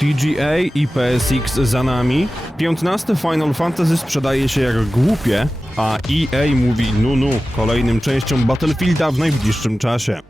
TGA i PSX za nami, 15 Final Fantasy sprzedaje się jak głupie, a EA mówi nu-nu kolejnym częściom Battlefielda w najbliższym czasie.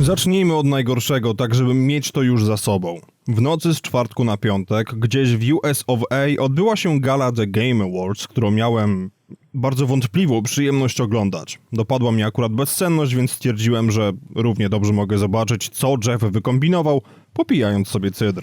Zacznijmy od najgorszego, tak żeby mieć to już za sobą. W nocy z czwartku na piątek, gdzieś w US of A odbyła się gala The Game Awards, którą miałem bardzo wątpliwą przyjemność oglądać. Dopadła mnie akurat bezsenność, więc stwierdziłem, że równie dobrze mogę zobaczyć, co Jeff wykombinował, popijając sobie cydr.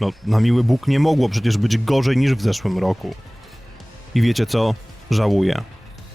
No, na miły Bóg nie mogło przecież być gorzej niż w zeszłym roku. I wiecie co? Żałuję.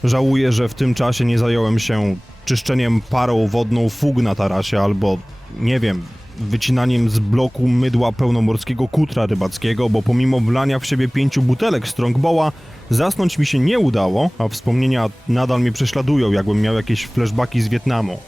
Żałuję, że w tym czasie nie zająłem się czyszczeniem parą wodną fug na tarasie albo, nie wiem, wycinaniem z bloku mydła pełnomorskiego kutra rybackiego, bo pomimo wlania w siebie pięciu butelek Strongbowa, zasnąć mi się nie udało, a wspomnienia nadal mnie prześladują, jakbym miał jakieś flashbacki z Wietnamu.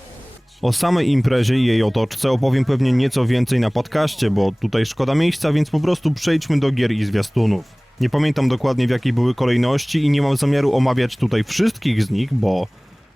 O samej imprezie i jej otoczce opowiem pewnie nieco więcej na podcaście, bo tutaj szkoda miejsca, więc po prostu przejdźmy do gier i zwiastunów. Nie pamiętam dokładnie w jakiej były kolejności i nie mam zamiaru omawiać tutaj wszystkich z nich, bo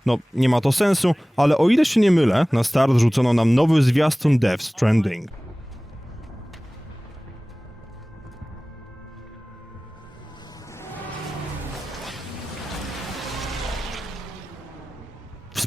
no nie ma to sensu, ale o ile się nie mylę, na start rzucono nam nowy zwiastun Death Stranding.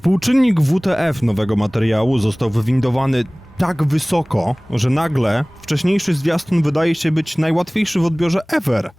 Współczynnik WTF nowego materiału został wywindowany tak wysoko, że nagle wcześniejszy zwiastun wydaje się być najłatwiejszy w odbiorze ever.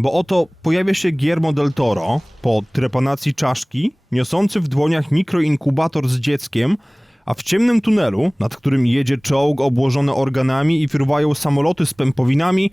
Bo oto pojawia się Guillermo del Toro po trepanacji czaszki, niosący w dłoniach mikroinkubator z dzieckiem, a w ciemnym tunelu, nad którym jedzie czołg obłożony organami i fruwają samoloty z pępowinami,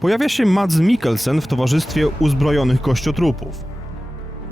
pojawia się Mads Mikkelsen w towarzystwie uzbrojonych kościotrupów.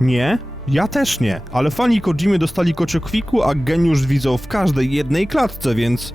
Nie, ja też nie, ale fani Kojimy dostali kociokwiku, a geniusz widzą w każdej jednej klatce, więc...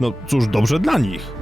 No cóż, dobrze dla nich.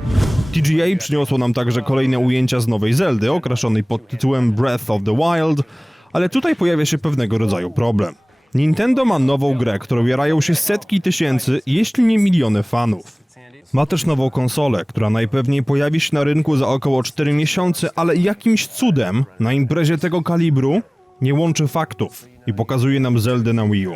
TGA przyniosło nam także kolejne ujęcia z nowej Zeldy, okraszonej pod tytułem Breath of the Wild, ale tutaj pojawia się pewnego rodzaju problem. Nintendo ma nową grę, którą jarają się setki tysięcy, jeśli nie miliony fanów. Ma też nową konsolę, która najpewniej pojawi się na rynku za około 4 miesiące, ale jakimś cudem na imprezie tego kalibru nie łączy faktów i pokazuje nam Zeldę na Wii U.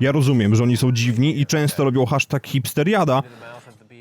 Ja rozumiem, że oni są dziwni i często robią hashtag hipsteriada,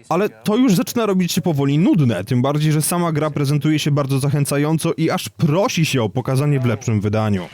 ale to już zaczyna robić się powoli nudne, tym bardziej, że sama gra prezentuje się bardzo zachęcająco i aż prosi się o pokazanie w lepszym wydaniu.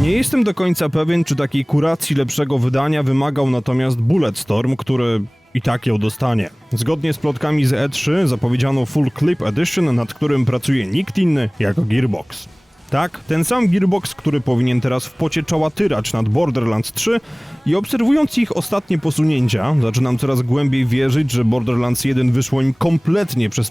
Nie jestem do końca pewien, czy takiej kuracji lepszego wydania wymagał natomiast Bulletstorm, który i tak ją dostanie. Zgodnie z plotkami z E3 zapowiedziano Full Clip Edition, nad którym pracuje nikt inny jak Gearbox. Tak, ten sam Gearbox, który powinien teraz w pocie czoła tyrać nad Borderlands 3 i obserwując ich ostatnie posunięcia, zaczynam coraz głębiej wierzyć, że Borderlands 1 wyszło im kompletnie przez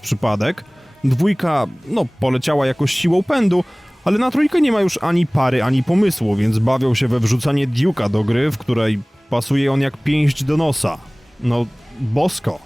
przypadek, dwójka, no, poleciała jakoś siłą pędu, ale na trójkę nie ma już ani pary, ani pomysłu, więc bawią się we wrzucanie Duke'a do gry, w której pasuje on jak pięść do nosa. No, bosko.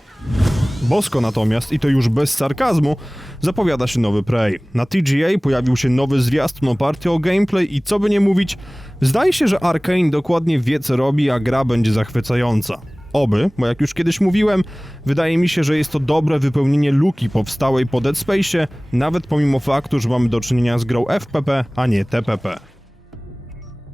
Bosko natomiast, i to już bez sarkazmu, zapowiada się nowy Prey. Na TGA pojawił się nowy zwiastun oparty o gameplay i co by nie mówić, zdaje się, że Arkane dokładnie wie co robi, a gra będzie zachwycająca. Oby, bo jak już kiedyś mówiłem, wydaje mi się, że jest to dobre wypełnienie luki powstałej po Dead Space'ie, nawet pomimo faktu, że mamy do czynienia z grą FPP, a nie TPP.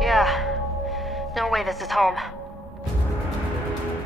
Yeah. No way this is home.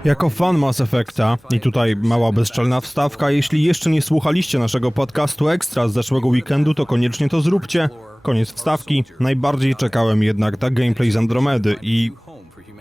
Jako fan Mass Effecta, i tutaj mała bezczelna wstawka, jeśli jeszcze nie słuchaliście naszego podcastu Extra z zeszłego weekendu, to koniecznie to zróbcie. Koniec wstawki. Najbardziej czekałem jednak na gameplay z Andromedy i...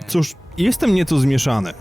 Cóż, jestem nieco zmieszany.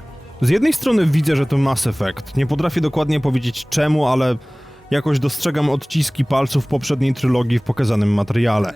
Z jednej strony widzę, że to Mass Effect. Nie potrafię dokładnie powiedzieć czemu, ale jakoś dostrzegam odciski palców poprzedniej trylogii w pokazanym materiale.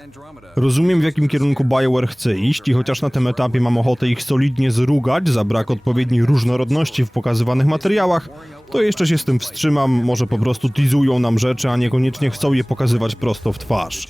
Rozumiem w jakim kierunku BioWare chce iść i chociaż na tym etapie mam ochotę ich solidnie zrugać za brak odpowiedniej różnorodności w pokazywanych materiałach, to jeszcze się z tym wstrzymam, może po prostu teasują nam rzeczy, a niekoniecznie chcą je pokazywać prosto w twarz.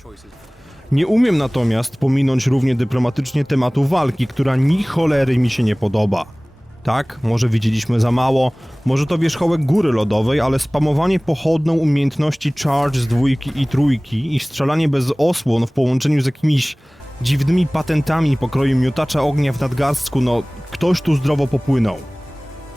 Nie umiem natomiast pominąć równie dyplomatycznie tematu walki, która ni cholery mi się nie podoba. Tak, może widzieliśmy za mało, może to wierzchołek góry lodowej, ale spamowanie pochodną umiejętności charge z dwójki i trójki i strzelanie bez osłon w połączeniu z jakimiś dziwnymi patentami pokroju miotacza ognia w nadgarstku, no ktoś tu zdrowo popłynął.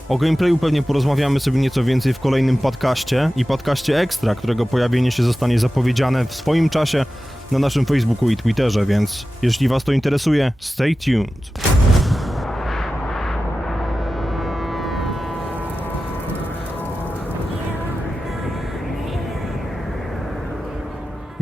O gameplayu pewnie porozmawiamy sobie nieco więcej w kolejnym podcaście i podcaście Extra, którego pojawienie się zostanie zapowiedziane w swoim czasie na naszym Facebooku i Twitterze, więc jeśli Was to interesuje, stay tuned.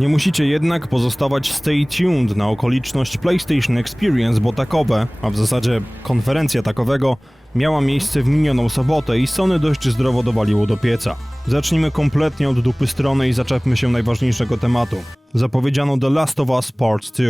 Nie musicie jednak pozostawać stay tuned na okoliczność PlayStation Experience, bo takowe, a w zasadzie konferencja takowego, miała miejsce w minioną sobotę i Sony dość zdrowo dowaliło do pieca. Zacznijmy kompletnie od dupy strony i zaczepmy się najważniejszego tematu. Zapowiedziano The Last of Us Part 2.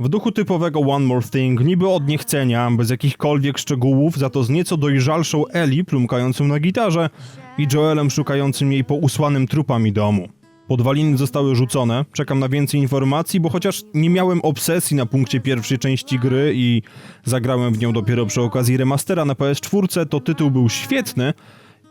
W duchu typowego One More Thing, niby od niechcenia, bez jakichkolwiek szczegółów, za to z nieco dojrzalszą Ellie plumkającą na gitarze i Joelem szukającym jej po usłanym trupami domu. Podwaliny zostały rzucone, czekam na więcej informacji, bo chociaż nie miałem obsesji na punkcie pierwszej części gry i zagrałem w nią dopiero przy okazji remastera na PS4, to tytuł był świetny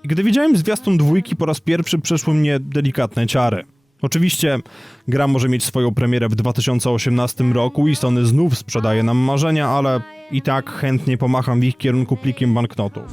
i gdy widziałem zwiastun dwójki po raz pierwszy przeszły mnie delikatne ciary. Oczywiście gra może mieć swoją premierę w 2018 roku i Sony znów sprzedaje nam marzenia, ale i tak chętnie pomacham w ich kierunku plikiem banknotów.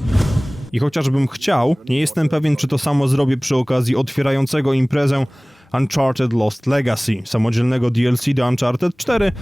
I chociażbym chciał, nie jestem pewien, czy to samo zrobię przy okazji otwierającego imprezę Uncharted Lost Legacy, samodzielnego DLC do Uncharted 4,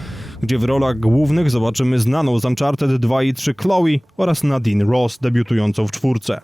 gdzie w rolach głównych zobaczymy znaną z Uncharted 2 i 3 Chloe oraz Nadine Ross, debiutującą w czwórce.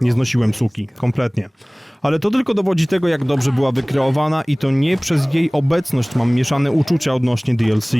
Nie znosiłem suki, kompletnie. Ale to tylko dowodzi tego, jak dobrze była wykreowana i to nie przez jej obecność mam mieszane uczucia odnośnie DLC.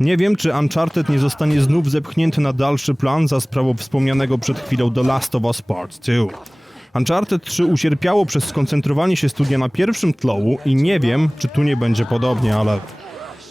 Nie wiem, czy Uncharted nie zostanie znów zepchnięty na dalszy plan za sprawą wspomnianego przed chwilą The Last of Us Part 2. Uncharted 3 ucierpiało przez skoncentrowanie się studia na pierwszym tlołu i nie wiem, czy tu nie będzie podobnie, ale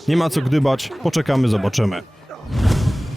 nie ma co gdybać, poczekamy, zobaczymy.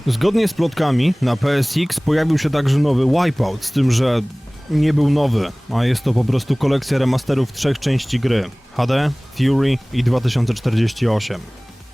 Zgodnie z plotkami, na PSX pojawił się także nowy Wipeout, z tym, że nie był nowy, a jest to po prostu kolekcja remasterów trzech części gry HD, Fury i 2048.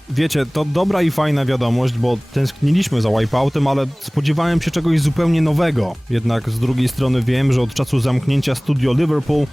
Wiecie, to dobra i fajna wiadomość, bo tęskniliśmy za Wipeoutem, ale spodziewałem się czegoś zupełnie nowego. Jednak z drugiej strony wiem, że od czasu zamknięcia studio Liverpool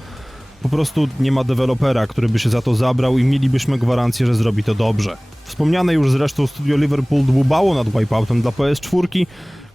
po prostu nie ma dewelopera, który by się za to zabrał i mielibyśmy gwarancję, że zrobi to dobrze. Wspomniane już zresztą studio Liverpool dłubało nad Wipeoutem dla PS4,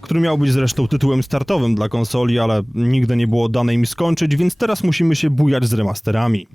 który miał być zresztą tytułem startowym dla konsoli, ale nigdy nie było dane im skończyć, więc teraz musimy się bujać z remasterami.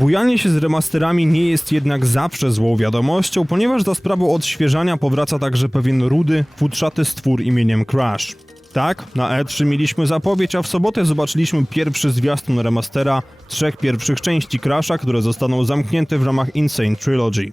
Bujanie się z remasterami nie jest jednak zawsze złą wiadomością, ponieważ za sprawą odświeżania powraca także pewien rudy, futrzaty stwór imieniem Crash. Tak, na E3 mieliśmy zapowiedź, a w sobotę zobaczyliśmy pierwszy zwiastun remastera trzech pierwszych części Crasha, które zostaną zamknięte w ramach Insane Trilogy.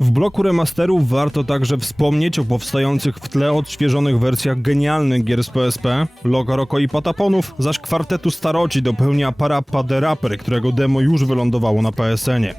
W bloku remasterów warto także wspomnieć o powstających w tle odświeżonych wersjach genialnych gier z PSP, Logo Roko i Pataponów, zaś kwartetu staroci dopełnia Parappa the Rapper, którego demo już wylądowało na PSN-ie.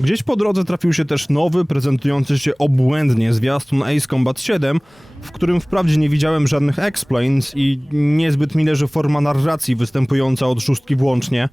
Gdzieś po drodze trafił się też nowy, prezentujący się obłędnie zwiastun Ace Combat 7, w którym wprawdzie nie widziałem żadnych explains i niezbyt mi leży forma narracji występująca od szóstki włącznie.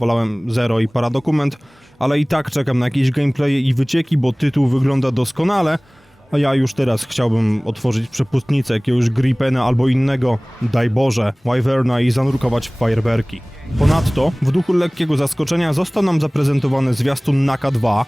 Wolałem zero i paradokument, ale i tak czekam na jakieś gameplaye i wycieki, bo tytuł wygląda doskonale, a ja już teraz chciałbym otworzyć przepustnicę jakiegoś Gripena albo innego, daj Boże, Wyverna i zanurkować w fajerwerki. Ponadto, w duchu lekkiego zaskoczenia został nam zaprezentowany zwiastun Naka 2.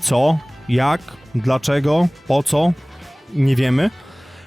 Co? Jak? Dlaczego? Po co? Nie wiemy.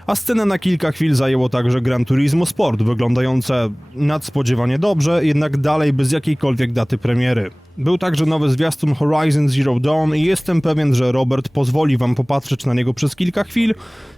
A scenę na kilka chwil zajęło także Gran Turismo Sport, wyglądające nadspodziewanie dobrze, jednak dalej bez jakiejkolwiek daty premiery. Był także nowy zwiastun Horizon Zero Dawn i jestem pewien, że Robert pozwoli wam popatrzeć na niego przez kilka chwil,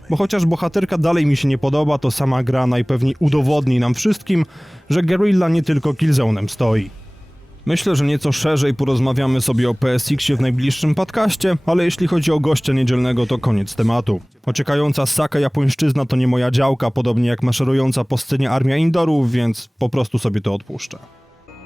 bo chociaż bohaterka dalej mi się nie podoba, to sama gra najpewniej udowodni nam wszystkim, że Guerrilla nie tylko Killzone'em stoi. Myślę, że nieco szerzej porozmawiamy sobie o PSX-ie w najbliższym podcaście, ale jeśli chodzi o gościa niedzielnego, to koniec tematu. Ociekająca saka japońszczyzna to nie moja działka, podobnie jak maszerująca po scenie armia indorów, więc po prostu sobie to odpuszczę.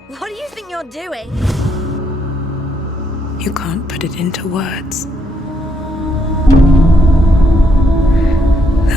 What do you think you're doing? You can't put it into words.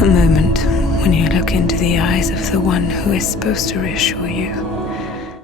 The moment when you look into the eyes of the one who is supposed to reassure you.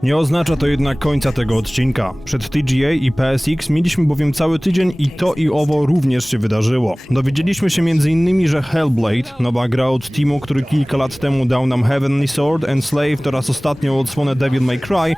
Nie oznacza to jednak końca tego odcinka. Przed TGA i PSX mieliśmy bowiem cały tydzień i to i owo również się wydarzyło. Dowiedzieliśmy się m.in., że Hellblade, nowa gra od teamu, który kilka lat temu dał nam Heavenly Sword, Enslaved oraz ostatnią odsłonę Devil May Cry,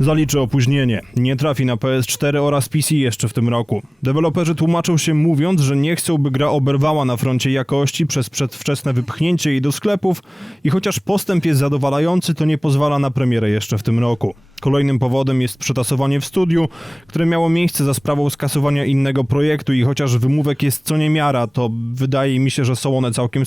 zaliczy opóźnienie. Nie trafi na PS4 oraz PC jeszcze w tym roku. Deweloperzy tłumaczą się mówiąc, że nie chcą, by gra oberwała na froncie jakości przez przedwczesne wypchnięcie jej do sklepów i chociaż postęp jest zadowalający, to nie pozwala na premierę jeszcze w tym roku. Kolejnym powodem jest przetasowanie w studiu, które miało miejsce za sprawą skasowania innego projektu i chociaż wymówek jest co niemiara, to wydaje mi się, że są one całkiem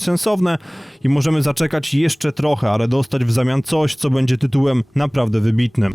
sensowne i możemy zaczekać jeszcze trochę, ale dostać w zamian coś, co będzie tytułem naprawdę wybitnym.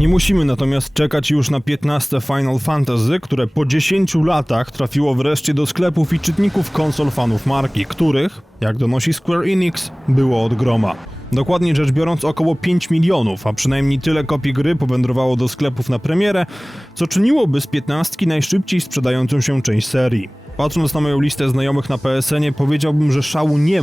Nie musimy natomiast czekać już na 15 Final Fantasy, które po 10 latach trafiło wreszcie do sklepów i czytników konsol fanów marki, których, jak donosi Square Enix, było od groma. Dokładnie rzecz biorąc około 5 milionów, a przynajmniej tyle kopii gry powędrowało do sklepów na premierę, co czyniłoby z 15 najszybciej sprzedającą się część serii. Patrząc na moją listę znajomych na PSN-ie powiedziałbym, że szału nie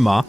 ma,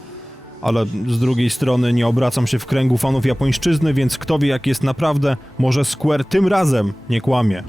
ale z drugiej strony nie obracam się w kręgu fanów japońszczyzny, więc kto wie jak jest naprawdę, może Square tym razem nie kłamie.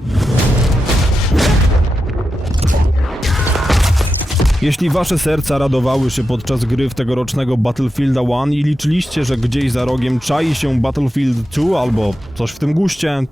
Jeśli wasze serca radowały się podczas gry w tegorocznego Battlefielda 1 i liczyliście, że gdzieś za rogiem czai się Battlefield 2 albo coś w tym guście,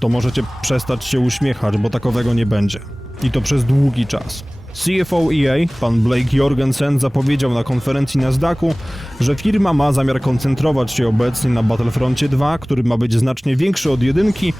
to możecie przestać się uśmiechać, bo takowego nie będzie. I to przez długi czas. CFO EA, pan Blake Jorgensen, zapowiedział na konferencji Nasdaqu, że firma ma zamiar koncentrować się obecnie na Battlefroncie 2, który ma być znacznie większy od jedynki,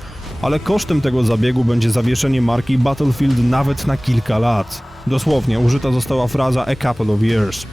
ale kosztem tego zabiegu będzie zawieszenie marki Battlefield nawet na kilka lat. Dosłownie użyta została fraza a couple of years.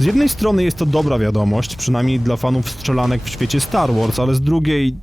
Z jednej strony jest to dobra wiadomość, przynajmniej dla fanów strzelanek w świecie Star Wars, ale z drugiej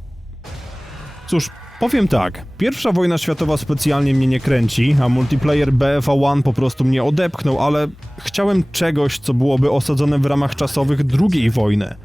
Cóż, powiem tak. Pierwsza wojna światowa specjalnie mnie nie kręci, a multiplayer BFA 1 po prostu mnie odepchnął, ale chciałem czegoś, co byłoby osadzone w ramach czasowych II wojny.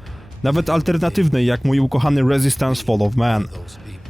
Nawet alternatywnej, jak mój ukochany Resistance Fall of Man.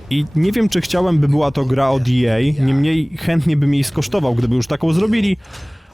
I nie wiem, czy chciałem, by była to gra od EA, niemniej chętnie bym jej skosztował, gdyby już taką zrobili,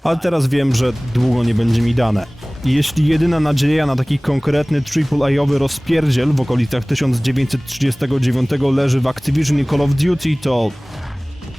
ale teraz wiem, że długo nie będzie mi dane. Jeśli jedyna nadzieja na taki konkretny AAA-owy rozpierdziel w okolicach 1939 leży w Activision i Call of Duty, to...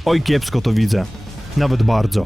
Oj kiepsko to widzę. Nawet bardzo.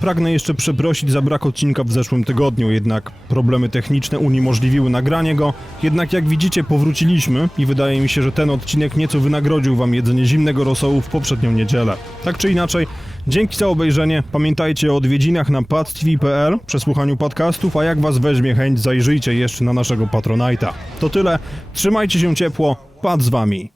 Pragnę jeszcze przeprosić za brak odcinka w zeszłym tygodniu, jednak problemy techniczne uniemożliwiły nagranie go. Jednak jak widzicie, powrócili,śmy i wydaje mi się, że ten odcinek nieco wynagrodził wam jedzenie zimnego rosołu w poprzednią niedzielę. Tak czy inaczej, dzięki za obejrzenie. Pamiętajcie o odwiedzinach na padtv.pl, przesłuchaniu podcastów, a jak was weźmie chęć, zajrzyjcie jeszcze na naszego Patronite'a. To tyle, trzymajcie się ciepło, pad z wami.